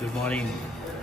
Good morning.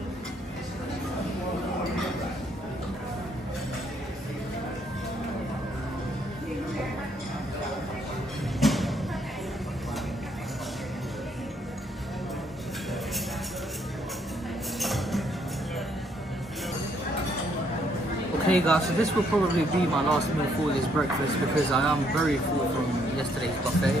Okay guys, so this will probably be my last meal for this breakfast because I am very full from yesterday's buffet.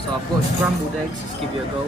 So I've got scrambled eggs, let's give you a go.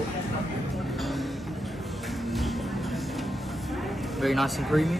Very nice and creamy.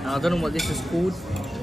And I don't know what this is called.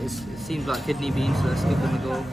It's, it seems like kidney beans, so let's give them a go.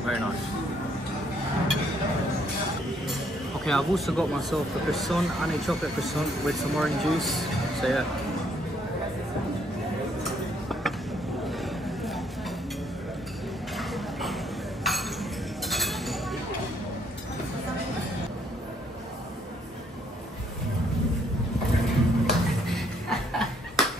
Very nice. Okay, I've also got myself a croissant and a chocolate croissant with some orange juice. So yeah.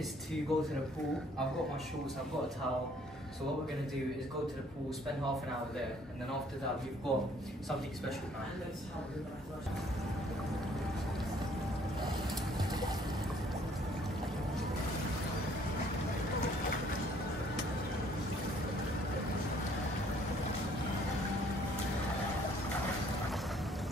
is to go to the pool. I've got my shorts, I've got a towel. So what we're gonna do is go to the pool, spend half an hour there, and then after that we've got something special now.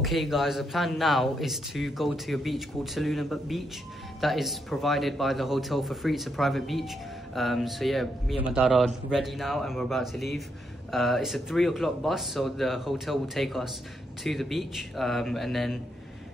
Okay guys, the plan now is to go to a beach called Soluna Beach that is provided by the hotel for free. It's a private beach. Um, so yeah, me and my dad are ready now and we're about to leave. Uh, it's a three o'clock bus, so the hotel will take us to the beach. Um, and then,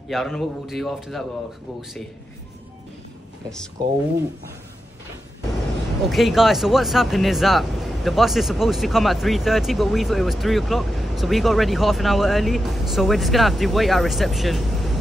yeah, I don't know what we'll do after that, we'll, we'll see. Let's go. Okay guys, so what's happened is that the bus is supposed to come at 3.30, but we thought it was 3 o'clock. So we got ready half an hour early. So we're just gonna have to wait at reception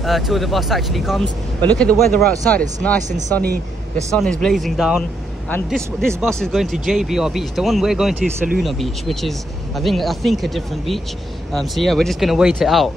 uh, till the bus actually comes. But look at the weather outside, it's nice and sunny. The sun is blazing down. And this this bus is going to JBR Beach. The one we're going to is Soluna Beach, which is, I think, I think a different beach. Um, so yeah, we're just gonna wait it out.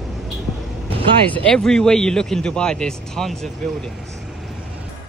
Guys, everywhere you look in Dubai, there's tons of buildings.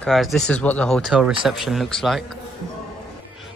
Guys, this is what the hotel reception looks like.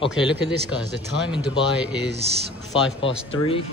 Okay, look at this, guys. The time in Dubai is five past three.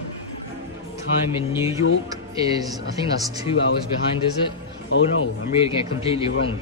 Time in New York is, I think that's two hours behind, is it? Oh no, I'm reading it completely wrong.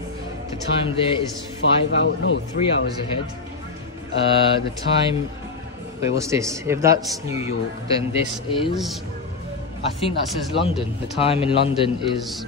The time there is five hours, no, three hours ahead. Uh, the time, wait, what's this? If that's New York, then this is, I think that says London. The time in London is,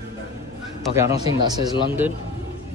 okay, I don't think that says London.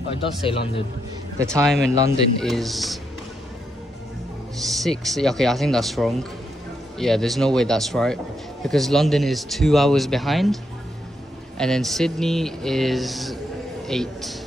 Oh, it does say London. The time in London is six okay i think that's wrong yeah there's no way that's right because london is two hours behind and then sydney is eight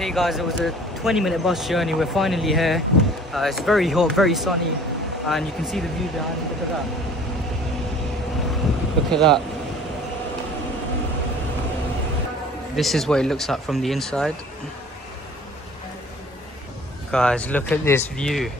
Okay guys, it was a 20 minute bus journey. We're finally here. Uh, it's very hot, very sunny. And you can see the view behind. Look at that. Look at that. This is what it looks like from the inside. Guys, look at this view.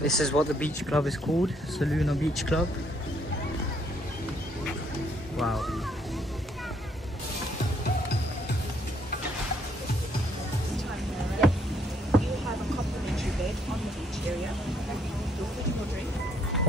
This is what the beach club is called, Soluna Beach Club.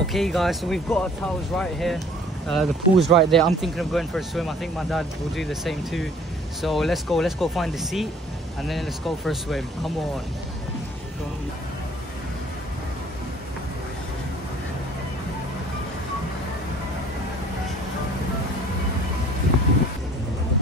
Okay guys, so we've got our towels right here. Uh, the pool's right there. I'm thinking of going for a swim. I think my dad will do the same too. So let's go, let's go find the seat and then let's go for a swim. Come on.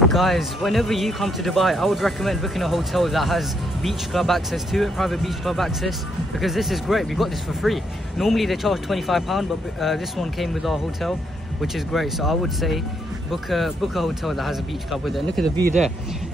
Guys, whenever you come to Dubai, I would recommend booking a hotel that has beach club access to it, private beach club access, because this is great. We got this for free. Normally they charge £25, but uh, this one came with our hotel, which is great. So I would say book a book a hotel that has a beach club with it. look at the view there.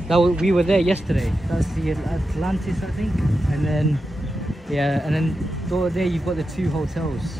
That we were there yesterday. That's the Atlantis, I think. And then, yeah, and then there you've got the two hotels.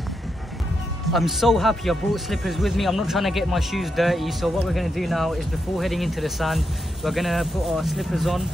I'm so happy I brought slippers with me. I'm not trying to get my shoes dirty. So what we're going to do now is before heading into the sand, we're going to put our slippers on,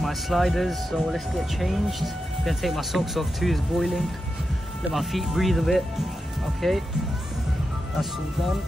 my sliders. So let's get changed. To take my socks off too, it's boiling. Let my feet breathe a bit. Okay, that's all done.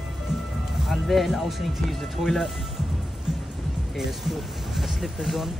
And then I also need to use the toilet. Okay, let's put the slippers on.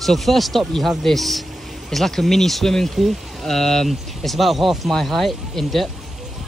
So first stop you have this it's like a mini swimming pool. Um, it's about half my height in depth.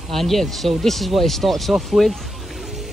And yeah so this is what it starts off with.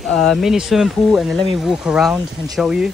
Uh, mini swimming pool and then let me walk around and show you.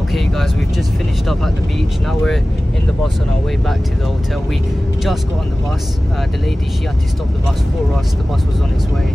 Okay guys we've just finished up at the beach. Now we're in the bus on our way back to the hotel. We just got on the bus. Uh, the lady she had to stop the bus for us. The bus was on its way.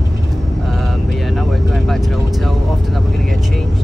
Um, but yeah now we're going back to the hotel. After that we're gonna get changed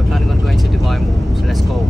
we're planning on going to Dubai Mall. So let's go.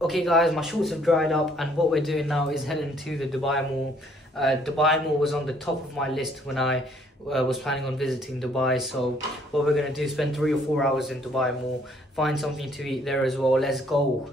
Okay guys, my shorts have dried up and what we're doing now is heading to the Dubai Mall. Uh, Dubai Mall was on the top of my list when I uh, was planning on visiting Dubai. So what we're going to do is spend three or four hours in Dubai Mall, find something to eat there as well. Let's go.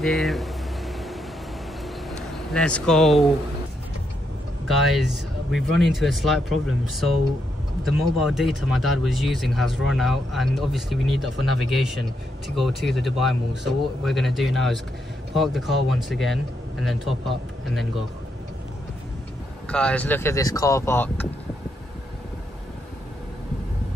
There. Let's go. Guys, we've run into a slight problem. So the mobile data my dad was using has run out and obviously we need that for navigation to go to the Dubai Mall. So what we're going to do now is park the car once again and then top up and then go. Guys look at this car park.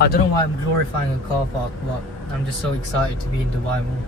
I don't know why I'm glorifying a car park but I'm just so excited to be in Dubai Mall.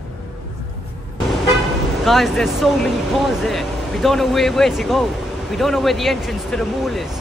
Guys there's so many cars there we don't know where, where to go we don't know where the entrance to the mall is.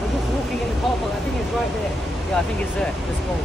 We're just walking in the car park. I think it's right there. Yeah, I think it's there. Let's go.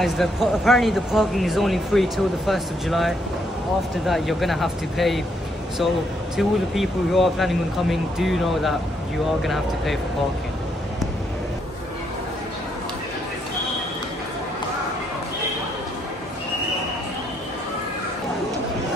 Guys, the, apparently the parking is only free till the 1st of July. After that, you're gonna have to pay. So, to all the people who are planning on coming, do know that you are gonna have to pay for parking.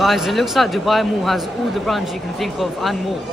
Guys, it looks like Dubai Mall has all the brands you can think of and more.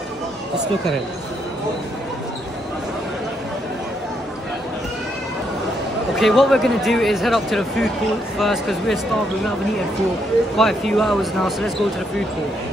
Let's look at it. Okay, what we're going to do is head up to the food court first because we're starved. We haven't eaten for quite a few hours now, so let's go to the food court.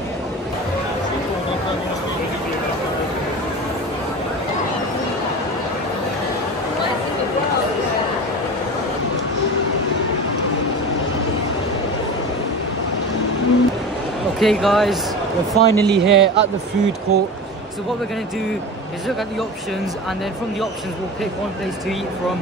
Okay guys, we're finally here at the food court. So what we're gonna do is look at the options and then from the options we'll pick one place to eat from.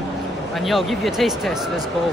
And yeah, I'll give you a taste test, let's go.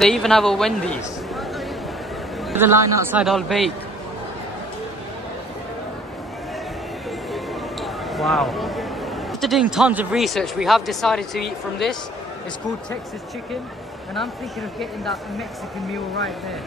They even have a Wendy's. The line outside Al Baik. Wow. After doing tons of research, we have decided to eat from this. It's called Texas Chicken. And I'm thinking of getting that Mexican meal right there.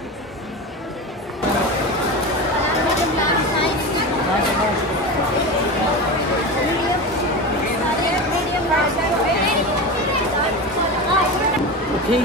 Okay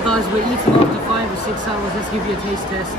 guys, we're eating after five or six hours. Let's give you a taste test.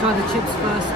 Try the chips first.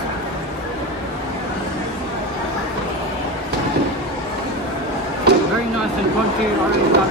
Very nice and crunchy. I really them.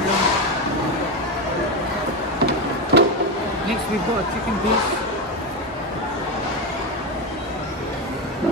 Next we've got a chicken piece.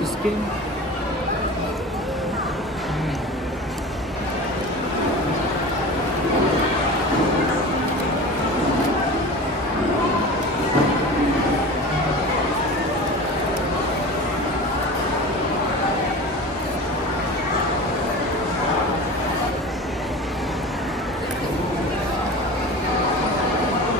The skin.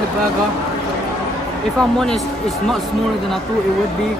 The burger. If I'm honest, it's much smaller than I thought it would be.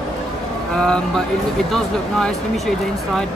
Um, but it, it does look nice. Let me show you the inside.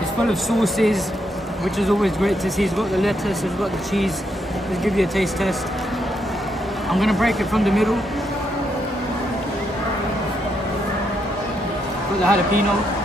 It's full of sauces, which is always great to see. It's got the lettuce, it's got the cheese. Let's give you a taste test. I'm gonna break it from the middle. Put the jalapeno.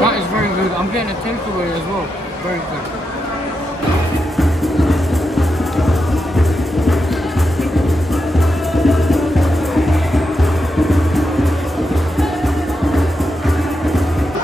That is very good. I'm getting a takeaway as well. Very good.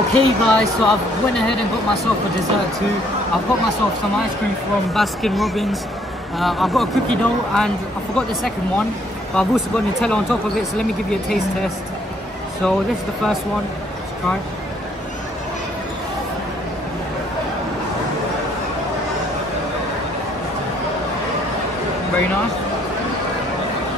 Okay guys, so I've went ahead and got myself a dessert too. I've got myself some ice cream from Baskin Robbins. Uh, I've got a cookie dough and I forgot the second one. But I've also got Nutella on top of it, so let me give you a taste test. So this is the first one. Let's try it. Very nice.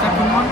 Second one.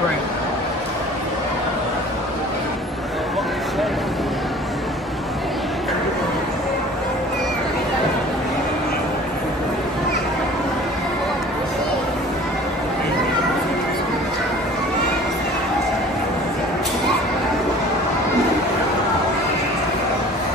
Great.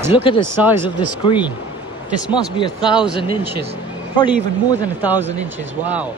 Look at the size of the screen. This must be a thousand inches. Probably even more than a thousand inches. Wow.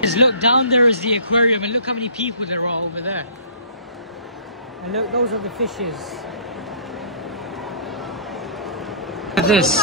Just look down there is the aquarium and look how many people there are over there. And look, those are the fishes. Look at this.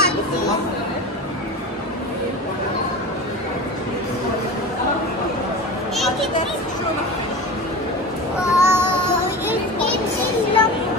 Wow, it, it's lovely.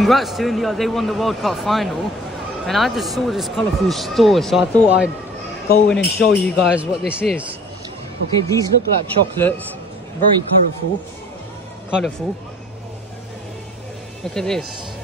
Congrats to India, they won the World Cup final. And I just saw this colourful store, so I thought I'd go in and show you guys what this is. Okay, these look like chocolates. Very colourful. Colourful. Look at this.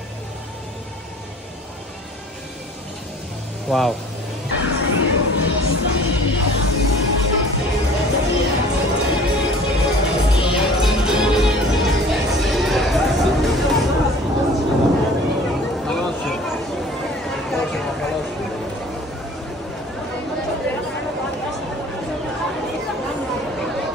Wow.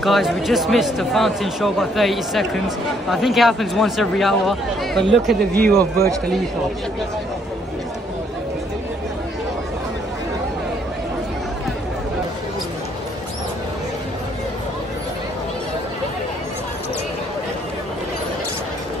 Guys, we just missed the fountain show by 30 seconds. I think it happens once every hour. But look at the view of Burj Khalifa.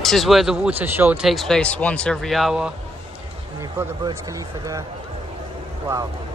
This is where the water show takes place once every hour. And we've got the Burj Khalifa there. Wow.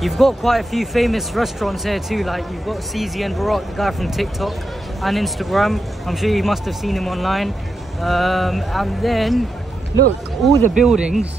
You've got quite a few famous restaurants here too, like you've got CZN Burak, the guy from TikTok and Instagram. I'm sure you must have seen him online. Um, and then, look, all the buildings,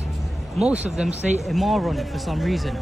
most of them say Emaar on it for some reason.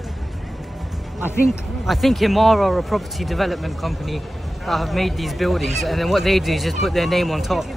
I think I think Emaar are a property development company that have made these buildings, and then what they do is just put their name on top.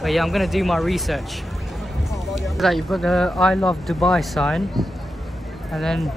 But yeah, I'm gonna do my research. Like you've got the I love Dubai sign, and then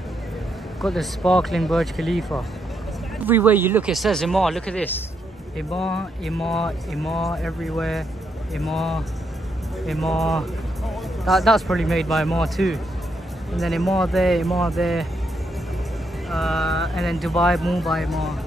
got the sparkling Burj Khalifa. Everywhere you look, it says Emaar. Look at this. Emaar, Emaar, Emaar, everywhere. Emaar, Emaar. That, that's probably made by Emaar too. And then Emaar there, Emaar there. Uh, and then Dubai, by Emaar.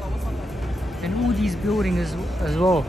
And all these buildings as, as well.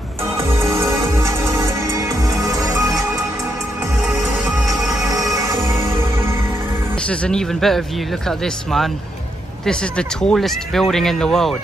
This is an even better view. Look at this, man. This is the tallest building in the world.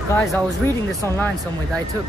Guys, I was reading this online somewhere that it took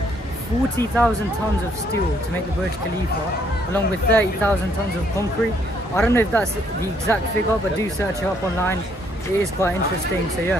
40,000 tons of steel to make the Burj Khalifa, along with 30,000 tons of concrete. I don't know if that's the exact figure, but do search it up online. It is quite interesting, so yeah.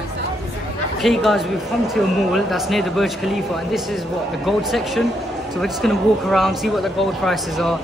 Okay guys, we've come to a mall that's near the Burj Khalifa, and this is what, the gold section. So we're just gonna walk around, see what the gold prices are,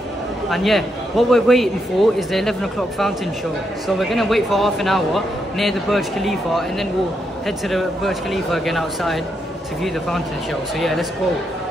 And yeah, what we're waiting for is the 11 o'clock fountain show. So we're gonna wait for half an hour near the Burj Khalifa and then we'll head to the Burj Khalifa again outside to view the fountain show. So yeah, let's go.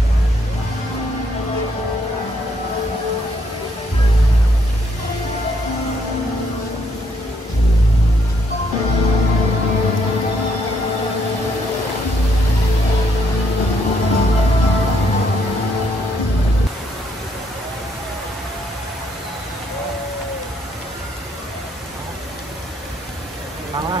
I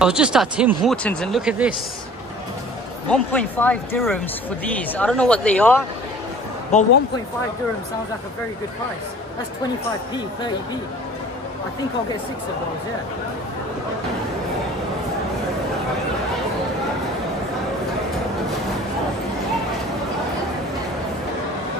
was just at Tim Hortons and look at this. 1.5 dirhams for these. I don't know what they are, but 1.5 dirhams sounds like a very good price. That's 25p, 30p. I think I'll get six of those, yeah.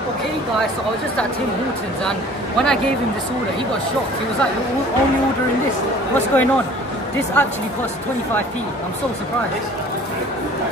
Okay guys, so I was just at Tim Hortons and when I gave him this order, he got shocked. He was like, you're only ordering this. What's going on? This actually costs 25p. I'm so surprised.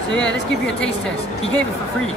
So yeah, let's give you a taste test. He gave it for free.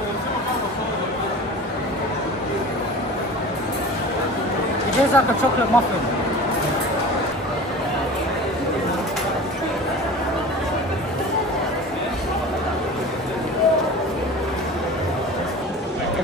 It tastes like a chocolate muffin.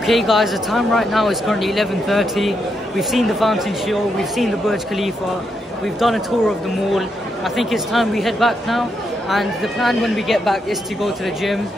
Okay guys, the time right now is currently 11.30. We've seen the fountain show, we've seen the Burj Khalifa, we've done a tour of the mall. I think it's time we head back now. And the plan when we get back is to go to the gym.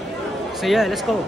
So yeah, let's go.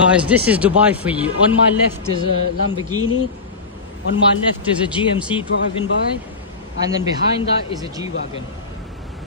Guys, this is Dubai for you. On my left is a Lamborghini. On my left is a GMC driving by. And then behind that is a G-Wagon.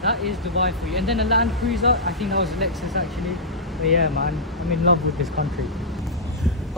That is Dubai for you. And then a Land Cruiser. I think that was Lexus actually. But yeah, man, I'm in love with this country.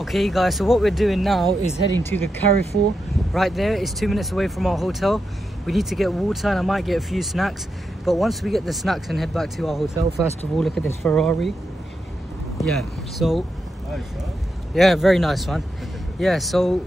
Okay guys, so what we're doing now is heading to the Carrefour right there. It's two minutes away from our hotel. We need to get water and I might get a few snacks. But once we get the snacks and head back to our hotel, first of all, look at this Ferrari. Yeah, so... Yeah, very nice one. Yeah, so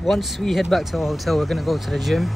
once we head back to our hotel, we're gonna go to the gym.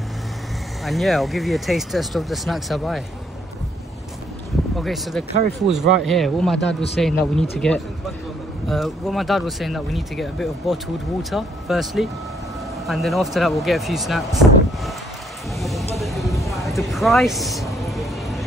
And yeah, I'll give you a taste test of the snacks I buy. Okay, so the Carrefour is right here. What my dad was saying that we need to get uh, what my dad was saying that we need to get a bit of bottled water firstly and then after that we'll get a few snacks. The price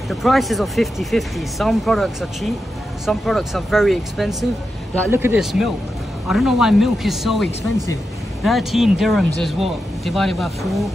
the prices are 50 50 some products are cheap some products are very expensive. Like look at this milk. I don't know why milk is so expensive. 13 dirhams is what divided by four?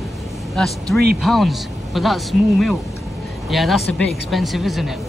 That's three pounds for that small milk. Yeah that's a bit expensive isn't it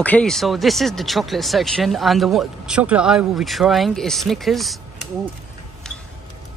Okay, so this is the chocolate section, and the chocolate I will be trying is Snickers. Ooh.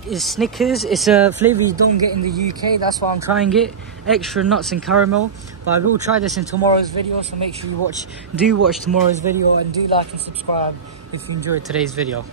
Is Snickers? It's a flavor you don't get in the UK. That's why I'm trying it. Extra nuts and caramel. But I will try this in tomorrow's video, so make sure you watch, do watch tomorrow's video, and do like and subscribe if you enjoyed today's video.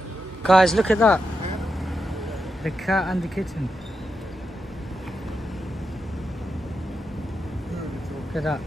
Guys, look at that. The cat and the kitten. Look at that.